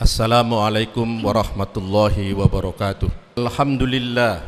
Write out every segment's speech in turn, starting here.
Assalamualaikum warahmatullahi wabarakatuh. Alhamdulillah.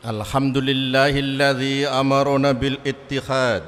Alhamdulillahilladzi amarna bil ittihad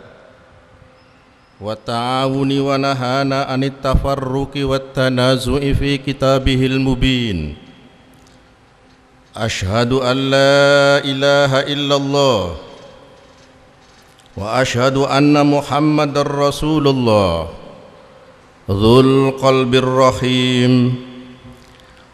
wa ta'awuni wa nahana anit tafarruqi wat tanazu'i fi kitabihil mubin. Ashhadu an la ilaha illallah wa ashhadu anna Muhammadar Rasulullah. ذو القلب الرحيم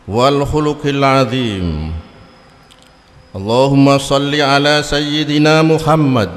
والخلق العظيم. اللهم صل على سيدنا محمد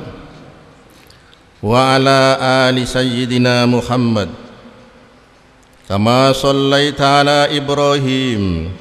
وعلى آل سيدنا محمد. كما صليت على إبراهيم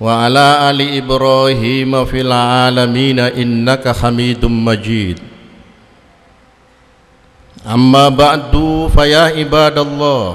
وعلى آل إبراهيم في العالمين إنك حميد مجيد. أما بعد فيا عباد الله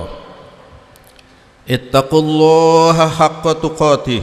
اتقوا الله حق تقاته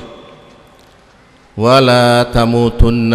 ولا تموتن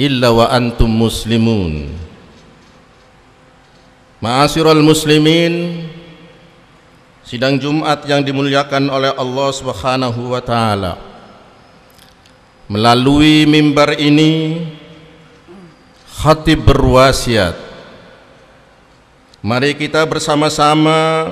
إلا وأنتم مسلمون Ma'asyiral muslimin Sidang Jumat yang dimuliakan oleh Allah Subhanahu wa taala Melalui mimbar ini khatib berwasiat Mari kita bersama-sama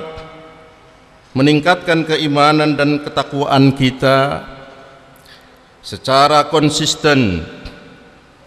meningkatkan keimanan dan ketakwaan kita secara konsisten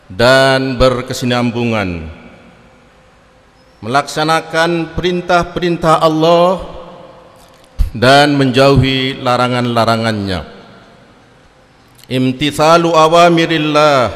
dan berkesinambungan. Melaksanakan perintah-perintah Allah dan menjauhi larangan-larangannya. Imtithalu awamirillah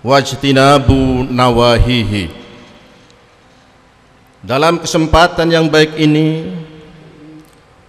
wajtinabu nawahihi dalam kesempatan yang baik ini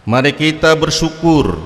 Mari kita bersyukur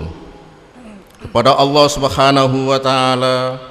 kepada Allah Subhanahu wa taala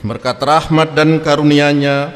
berkat rahmat dan karunia-Nya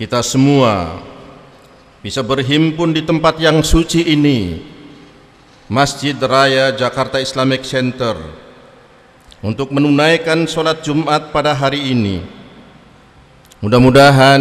kita semua bisa berhimpun di tempat yang suci ini Masjid Raya Jakarta Islamic Center untuk menunaikan sholat Jumat pada hari ini. Mudah-mudahan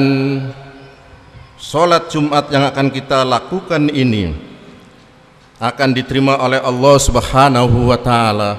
Salat Jumat yang akan kita lakukan ini akan diterima oleh Allah Subhanahu wa taala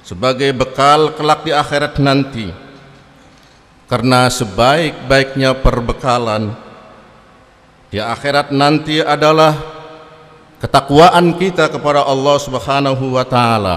sebagai bekal kelak di akhirat nanti. Karena sebaik-baiknya perbekalan di akhirat nanti adalah ketakwaan kita kepada Allah Subhanahu wa taala.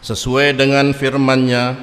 Sesuai dengan firman-Nya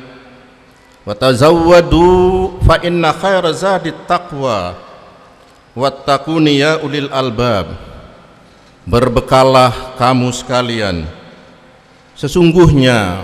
Watazawwadu fa inna khaira zadi taqwa. Wattaquni ya ulil albab. Berbekalah kamu sekalian. Sesungguhnya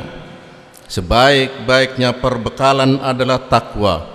sebaik-baiknya perbekalan adalah takwa.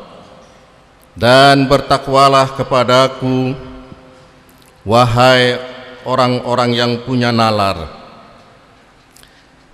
Dan bertakwalah kepadaku Wahai orang-orang yang punya nalar.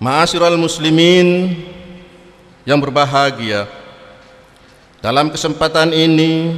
Ma'asyiral muslimin yang berbahagia dalam kesempatan ini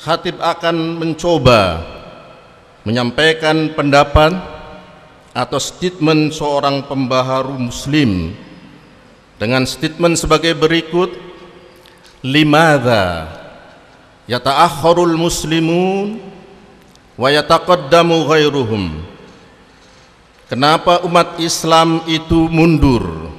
Khatib akan mencoba menyampaikan pendapat atau statement seorang pembaharu muslim dengan statement sebagai berikut. Limadha yata'akhkharul muslimun wa yataqaddamu ghairuhum. Kenapa umat Islam itu mundur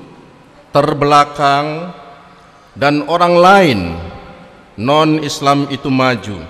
terbelakang dan orang lain non-Islam itu maju.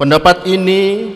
Pendapat ini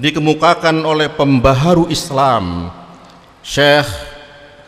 dikemukakan oleh pembaharu Islam Syekh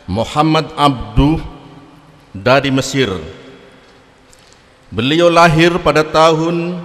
Muhammad Abduh dari Mesir. Beliau lahir pada tahun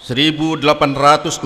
1849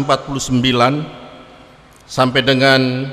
sampai dengan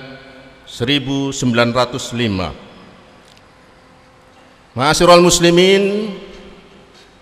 1905. Ma'asyiral muslimin,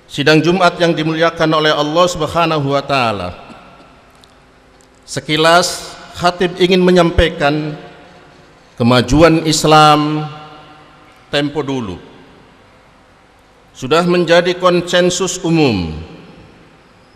sidang Jumat yang dimuliakan oleh Allah Subhanahu wa taala. Sekilas khatib ingin menyampaikan kemajuan Islam tempo dulu. Sudah menjadi konsensus umum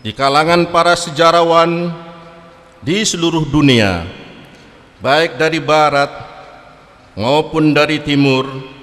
di kalangan para sejarawan di seluruh dunia, baik dari barat maupun dari timur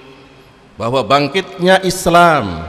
bahwa bangkitnya Islam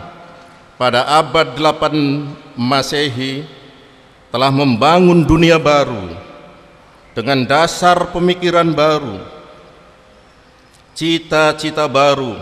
pada abad 8 Masehi telah membangun dunia baru dengan dasar pemikiran baru, cita-cita baru,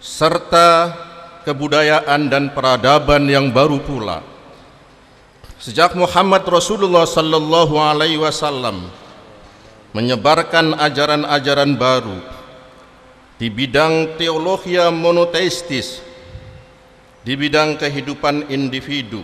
serta kebudayaan dan peradaban yang baru pula. Sejak Muhammad Rasulullah sallallahu alaihi wasallam menyebarkan ajaran-ajaran baru di bidang teologi monoteistis, di bidang kehidupan individu,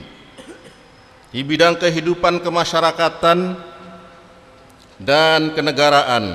di bidang kehidupan kemasyarakatan dan kenegaraan,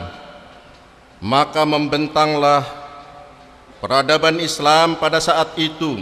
maka membentanglah peradaban Islam pada saat itu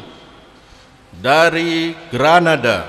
dari Granada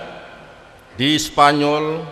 di Spanyol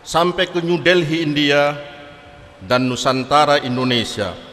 sampai ke New Delhi India dan Nusantara Indonesia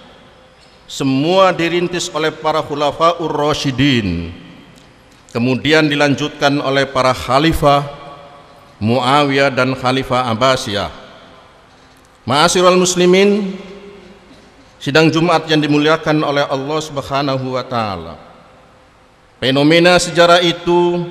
semua dirintis oleh para khulafaur rasyidin. Kemudian dilanjutkan oleh para khalifah Muawiyah dan khalifah Abbasiyah. Ma'asyiral muslimin sidang Jumat yang dimuliakan oleh Allah Subhanahu wa taala. Fenomena sejarah itu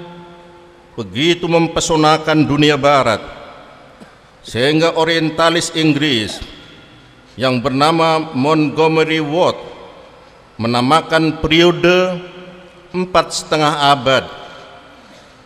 begitu mempesonakan dunia barat sehingga orientalis Inggris yang bernama Montgomery Ward menamakan periode empat setengah abad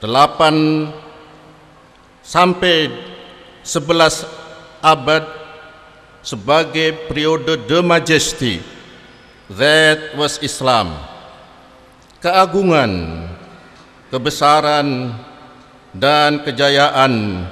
delapan sampai sebelas abad sebagai periode The Majesty that was Islam keagungan kebesaran dan kejayaan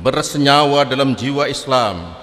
bersenyawa dalam jiwa Islam.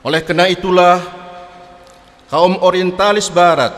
Oleh karena itulah kaum orientalis barat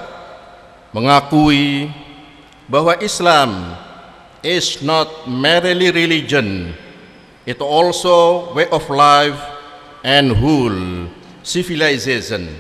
mengakui bahwa Islam is not merely religion, it also way of life and whole civilization.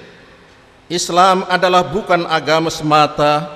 Islam adalah bukan agama semata,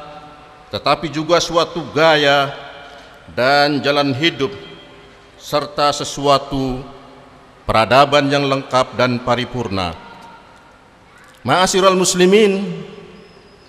tetapi juga suatu gaya dan jalan hidup serta sesuatu peradaban yang lengkap dan paripurna. Ma'asyiral muslimin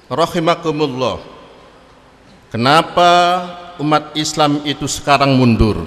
rahimakumullah. Kenapa umat Islam itu sekarang mundur?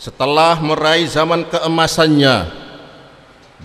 Setelah meraih zaman keemasannya,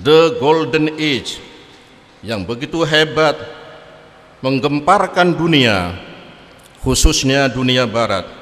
the golden age yang begitu hebat menggemparkan dunia, khususnya dunia barat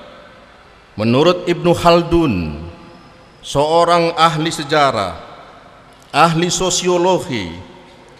Menurut Ibnu Khaldun, seorang ahli sejarah, ahli sosiologi,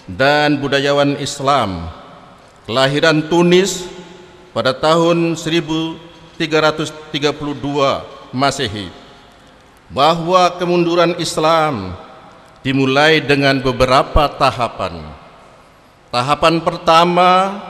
dan budayawan Islam, kelahiran Tunis pada tahun 1332 Masehi, bahwa kemunduran Islam dimulai dengan beberapa tahapan. Tahapan pertama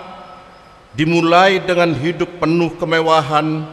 dimulai dengan hidup penuh kemewahan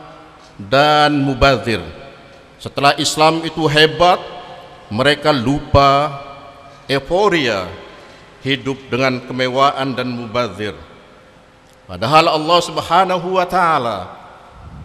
dan mubazir. Setelah Islam itu hebat, mereka lupa euforia hidup dengan kemewahan dan mubazir. Padahal Allah Subhanahu wa taala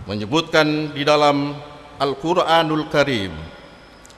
menyebutkan di dalam Al-Qur'anul Karim,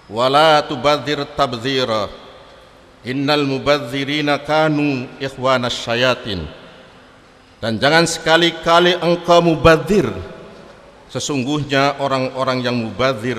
"Wala tubadzir tabdzira. Innal mubadzirina kanu ikhwanas syayatin." Dan jangan sekali-kali engkau mubadzir Sesungguhnya orang-orang yang mubazir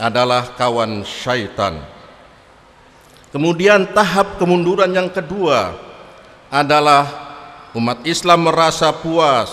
adalah kawan syaitan. Kemudian tahap kemunduran yang kedua adalah umat Islam merasa puas,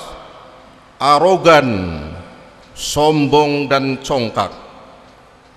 arogan, sombong dan congkak.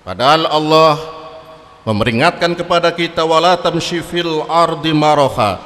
Padahal Allah memperingatkan kepada kita wala tamshi ardi maroha.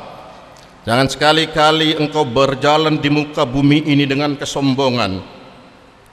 Jangan sekali-kali engkau berjalan di muka bumi ini dengan kesombongan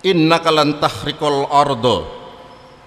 innaka lan tahrikul ardo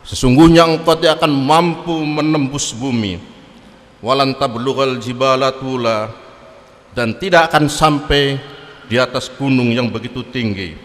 sesungguhnya engkau tidak akan mampu menembus bumi. Walan tablughal jibala tula. Dan tidak akan sampai di atas gunung yang begitu tinggi.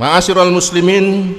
Ma'asyiral muslimin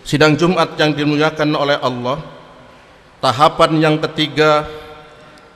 sidang Jumat yang dimuliakan oleh Allah tahapan yang ketiga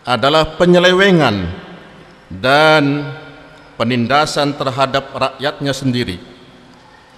adalah penyelewengan dan penindasan terhadap rakyatnya sendiri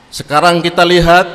sekarang kita lihat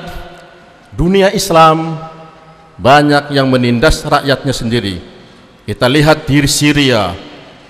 dunia Islam banyak yang menindas rakyatnya sendiri. Kita lihat di Syria,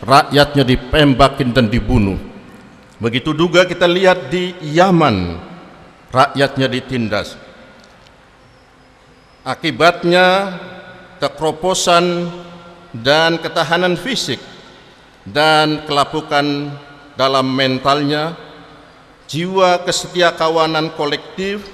rakyatnya dipembakin dan dibunuh. Begitu juga kita lihat di Yaman, rakyatnya ditindas. Akibatnya kekeroposan dan ketahanan fisik dan kelapukan dalam mentalnya, jiwa kesetiakawanan kolektif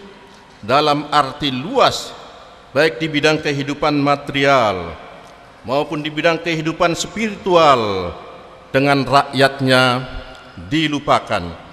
dalam arti luas baik di bidang kehidupan material maupun di bidang kehidupan spiritual dengan rakyatnya dilupakan.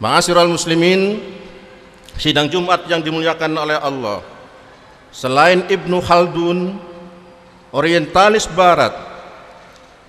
Ma'asyiral muslimin, sidang Jumat yang dimuliakan oleh Allah Selain Ibnu Khaldun, orientalis barat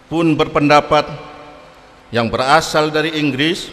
pun berpendapat yang berasal dari Inggris,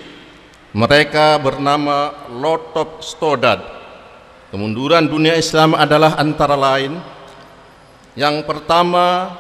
mereka bernama Lord of Stoddard. Kemunduran dunia Islam adalah antara lain yang pertama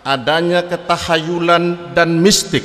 adanya ketahayulan dan mistik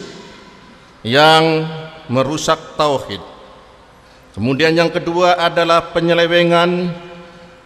yang merusak tauhid. Kemudian yang kedua adalah penyelewengan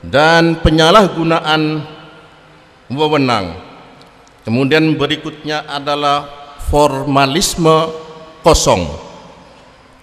dan penyalahgunaan wewenang. Kemudian berikutnya adalah formalisme kosong.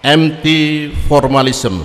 Empty formalism.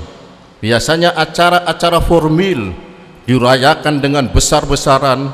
Biasanya acara-acara formil dirayakan dengan besar-besaran,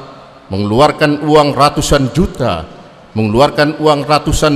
mengeluarkan uang ratusan juta, mengeluarkan uang ratusan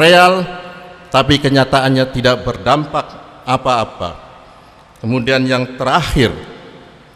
real, tapi kenyataannya tidak berdampak apa-apa. Kemudian yang terakhir,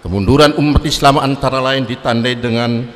Kemunduran umat Islam antara lain ditandai dengan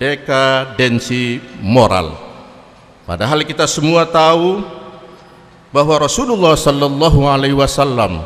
dekadensi moral. Padahal kita semua tahu bahwa Rasulullah sallallahu alaihi wasallam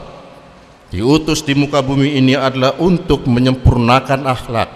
diutus di muka bumi ini adalah untuk menyempurnakan akhlak,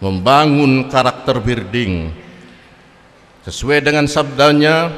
membangun karakter building. Sesuai dengan sabdanya,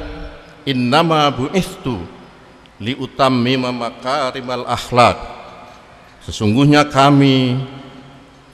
"Innama bu'istu liutammima makarimal akhlak." Sesungguhnya kami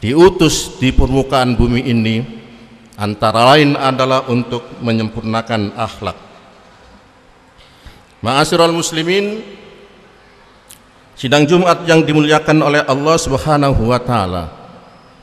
diutus di permukaan bumi ini antara lain adalah untuk menyempurnakan akhlak. Ma'asyiral muslimin, sidang Jumat yang dimuliakan oleh Allah Subhanahu wa taala.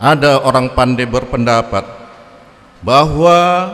Ada orang pandai berpendapat bahwa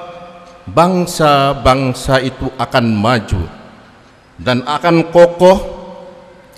bangsa-bangsa itu akan maju dan akan kokoh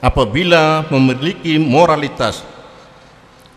apabila memiliki moralitas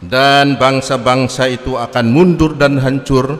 dan bangsa-bangsa itu akan mundur dan hancur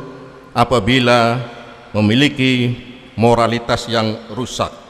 apabila memiliki moralitas yang rusak.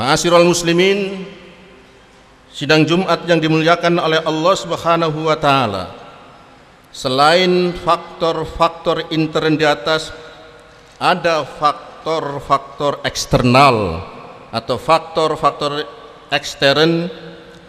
Ma'asyiral muslimin, sidang Jumat yang dimuliakan oleh Allah Subhanahu wa taala. Selain faktor-faktor intern di atas, ada faktor-faktor eksternal atau faktor-faktor ekstern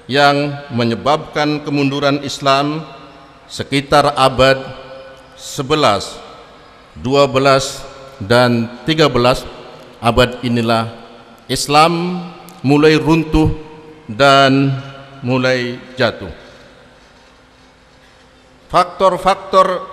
yang menyebabkan kemunduran Islam sekitar abad 11, 12 dan 13 abad inilah Islam mulai runtuh dan mulai jatuh. Faktor-faktor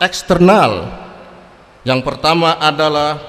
eksternal yang pertama adalah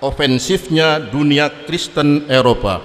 ofensifnya dunia Kristen Eropa.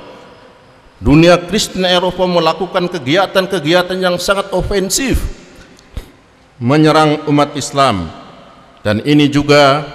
Dunia Kristen Eropa melakukan kegiatan-kegiatan yang sangat ofensif menyerang umat Islam. Dan ini juga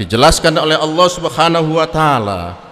dijelaskan oleh Allah Subhanahu wa taala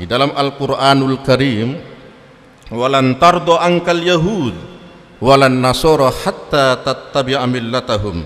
di dalam Al-Qur'anul Karim walan tardo angkal yahud walan nasara hatta tattabi'a millatahum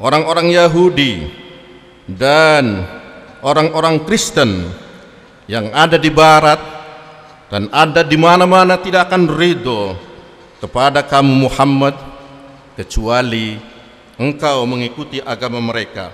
orang-orang Yahudi dan orang-orang Kristen yang ada di barat dan ada di mana-mana tidak akan ridho kepada kamu Muhammad kecuali engkau mengikuti agama mereka.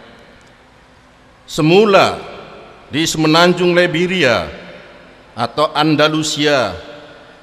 Semula di semenanjung Liberia atau Andalusia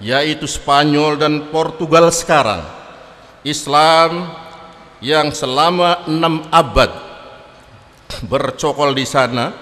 yaitu Spanyol dan Portugal sekarang Islam yang selama enam abad bercokol di sana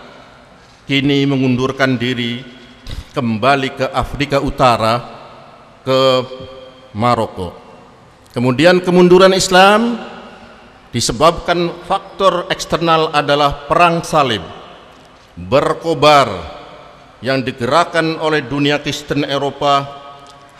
kini mengundurkan diri kembali ke Afrika Utara ke Maroko. Kemudian kemunduran Islam disebabkan faktor eksternal adalah perang salib berkobar yang digerakkan oleh dunia Kristen Eropa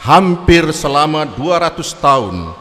hampir selama 200 tahun.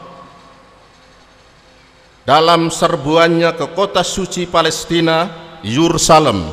Dalam serbuannya ke kota suci Palestina Yerusalem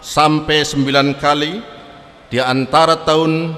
sampai sembilan kali di antara tahun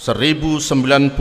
1096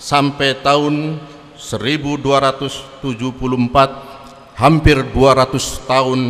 sampai tahun 1274 hampir 200 tahun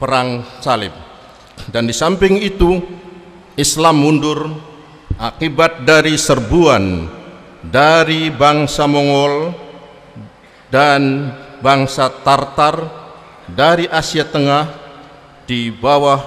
perang salib dan di samping itu Islam mundur akibat dari serbuan dari bangsa Mongol dan bangsa Tartar dari Asia Tengah di bawah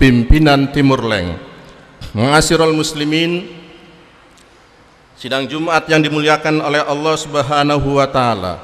pimpinan Timur Leng. Mengasirul muslimin sidang Jumat yang dimuliakan oleh Allah Subhanahu wa taala.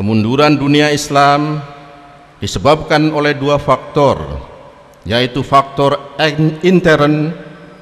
Kemunduran dunia Islam disebabkan oleh dua faktor yaitu faktor intern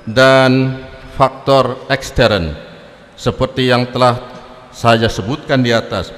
dan faktor ekstern seperti yang telah saya sebutkan di atas.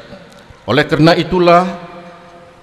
Oleh karena itulah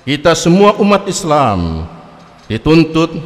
kita semua umat Islam dituntut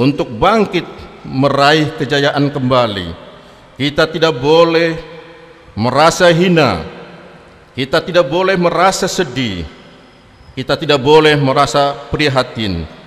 untuk bangkit meraih kejayaan kembali. Kita tidak boleh merasa hina. Kita tidak boleh merasa sedih. Kita tidak boleh merasa prihatin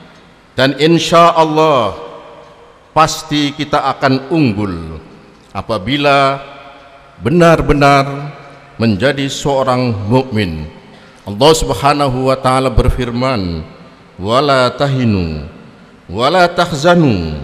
dan insya Allah pasti kita akan unggul apabila benar-benar menjadi seorang mukmin. Allah Subhanahu wa taala berfirman, "Wala tahinu wala tahzanu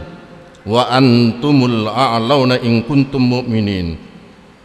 wa antumul a'launa in kuntum mu'minin."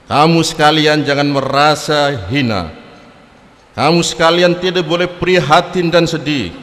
Kamu sekalian jangan merasa hina kamu sekalian tidak boleh prihatin dan sedih.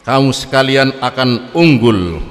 Kamu sekalian akan unggul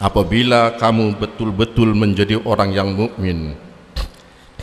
apabila kamu betul-betul menjadi orang yang mukmin.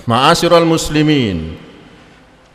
Ma'asyiral muslimin.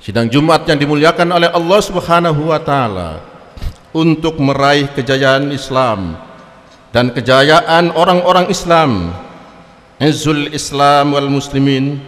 Sidang Jumat yang dimuliakan oleh Allah Subhanahu wa taala untuk meraih kejayaan Islam dan kejayaan orang-orang Islam. Izzul Islam wal muslimin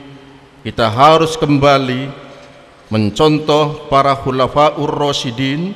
kita harus kembali mencontoh para khulafaur rasyidin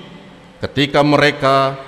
ketika mereka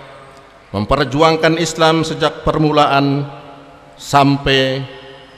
memperjuangkan Islam sejak permulaan sampai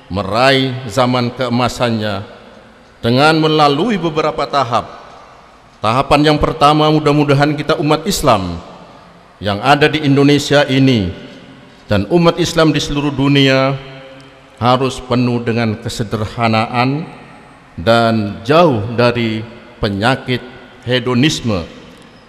meraih zaman keemasannya dengan melalui beberapa tahap. Tahapan yang pertama mudah-mudahan kita umat Islam yang ada di Indonesia ini dan umat Islam di seluruh dunia harus penuh dengan kesederhanaan dan jauh dari penyakit hedonisme,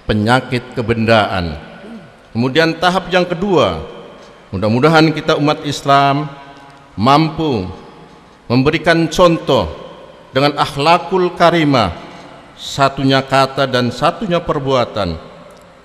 penyakit kebendaan. Kemudian tahap yang kedua, mudah-mudahan kita umat Islam mampu memberikan contoh dengan akhlakul karimah, satunya kata dan satunya perbuatan.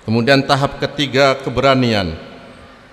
Kemudian tahap ketiga keberanian.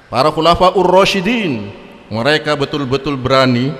Para khulafa ur-rasyidin, mereka betul-betul berani.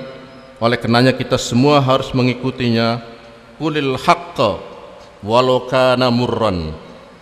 Oleh kenanya kita semua harus mengikutinya. Kulil haqqa walau kana murran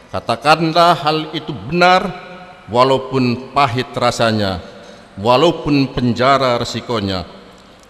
katakanlah hal itu benar walaupun pahit rasanya walaupun penjara resikonya.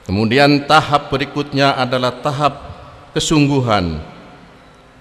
Kemudian tahap berikutnya adalah tahap kesungguhan.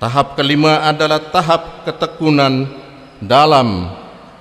Tahap kelima adalah tahap ketekunan dalam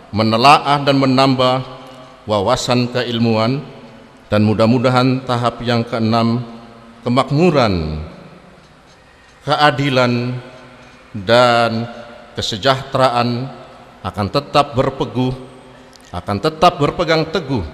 menelaah dan menambah wawasan keilmuan. Dan mudah-mudahan tahap yang keenam kemakmuran keadilan dan kesejahteraan akan tetap berpeguh akan tetap berpegang teguh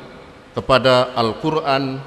kepada Al-Quran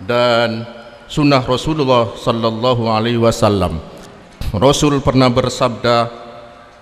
dan sunnah Rasulullah sallallahu alaihi wasallam. Rasul pernah bersabda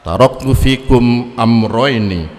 taraktu fikum amroini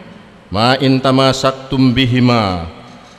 ma in tamasaktum bihima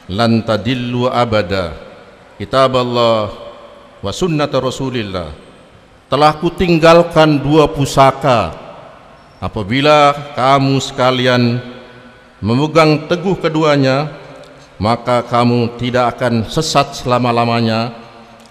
lan tadillu abada. Kitab Allah wa sunnat Rasulillah. Telah kutinggalkan dua pusaka Apabila kamu sekalian memegang teguh keduanya, maka kamu tidak akan sesat selama-lamanya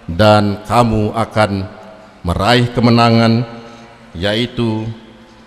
dan kamu akan meraih kemenangan yaitu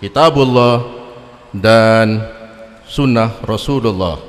kitabullah dan sunnah Rasulullah.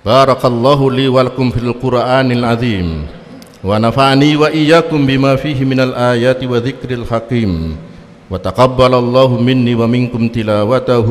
Barakallahu li walakum fil Qur'anil azim wa nafa'ani wa iyyakum bima fihi minal ayati wa dzikril hakim. وتقبل الله مني ومنكم تلاوته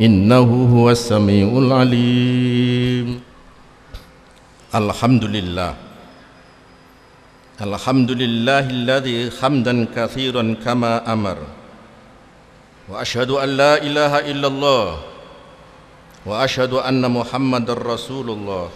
إنه هو السميع العليم. الحمد لله الحمد لله الذي حمدا كثيرا كما أمر. وأشهد أن لا إله إلا الله. وأشهد أن محمد رسول الله.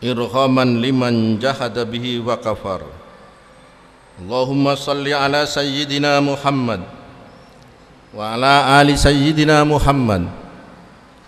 liman jahada bihi wa kafar اللهم صل على سيدنا محمد وعلى آل سيدنا محمد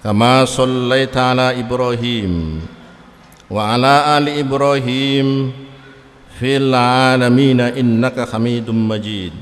كما صليت على إبراهيم وعلى آل إبراهيم في العالمين إنك حميد مجيد.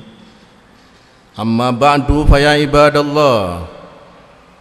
أما بعد فيا عباد الله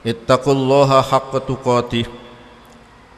اتقوا الله حق تقاته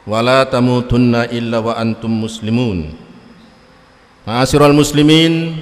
ولا تموتن إلا وأنتم مسلمون. Ma'asyiral muslimin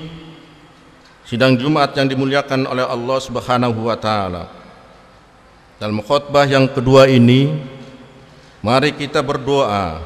Sidang Jumat yang dimuliakan oleh Allah Subhanahu wa taala. Dalam khutbah yang kedua ini mari kita berdoa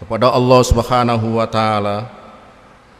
kepada Allah Subhanahu wa taala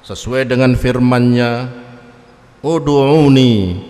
sesuai dengan firman-Nya Ud'uni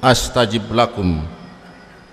astajib lakum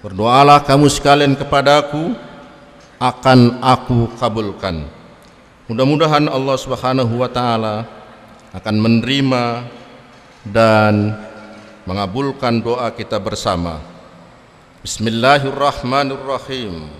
Berdoalah kamu sekalian kepadaku akan aku kabulkan Mudah-mudahan Allah Subhanahu wa taala akan menerima dan mengabulkan doa kita bersama. Bismillahirrahmanirrahim.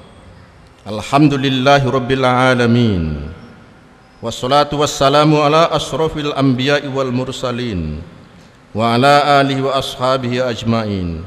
Alhamdulillahirabbil alamin. Wassalatu wassalamu ala asrafil anbiya'i wal mursalin wa ala alihi wa ashabihi ajmain.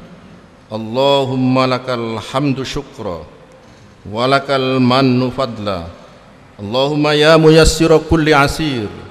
Allahumma lakal hamdu syukra wa lakal mannu fadla. Allahumma ya muyassira kulli asir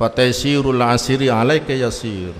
فتيسير العسير عليك يسير.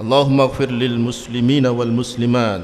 اللهم اغفر للمسلمين والمسلمات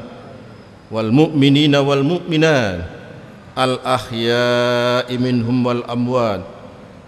والمؤمنين والمؤمنات الأحياء منهم والأموات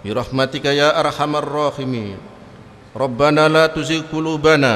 برحمتك يا أرحم الراحمين. ربنا لا تزغ قلوبنا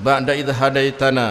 بعد إذ هديتنا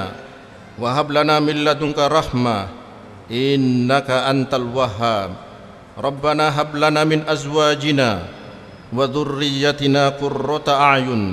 وهب لنا من لدنك رحمة إنك أنت الوهاب. ربنا هب لنا من أزواجنا وذريتنا قرة أعين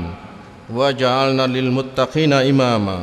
وجعلنا للمتقين إماما.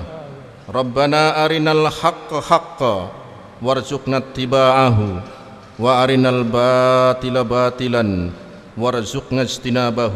ربنا أرنا الحق حقا وارزقنا اتباعه وأرنا الباطل باطلا وارزقنا اجتنابه.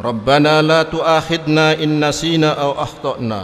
ربنا لا تؤاخذنا إن نسينا أو أخطأنا.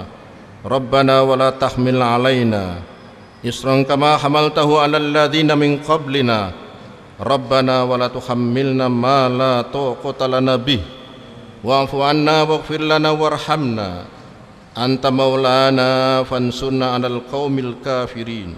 ربنا ولا تحمل علينا إصرا كما حملته على الذين من قبلنا. ربنا ولا تحملنا ما لا طاقة لنا به واعف عنا واغفر لنا وارحمنا أنت مولانا فانصرنا على القوم الكافرين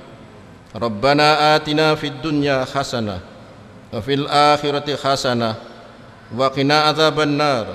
ربنا آتنا في الدنيا حسنة وفي الآخرة حسنة وقنا عذاب النار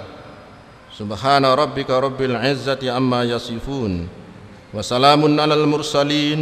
سبحان ربك رب العزة عما يصفون وسلام على المرسلين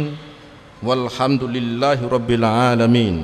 والحمد لله رب العالمين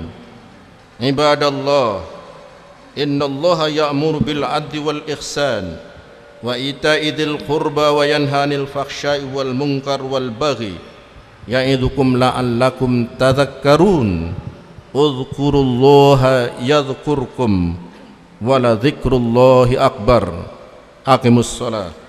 ibadallah. Innallaha ya'muru bil 'adli wal ihsan wa itaidil qurba wa yanha 'anil fahsya'i wal munkar wal baghi. Ya'idukum la'allakum tadhakkarun. Udhkurullaha yadhkurkum wa la akbar. Aqimus salat.